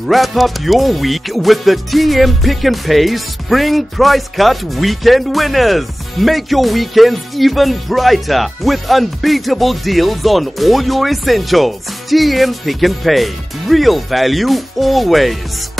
Wrap up your week with the TM Pick n Pay Spring Price Cut Weekend Winners. Make your weekends even brighter with unbeatable deals on all your essentials. TM Pick n Pay. Real value always.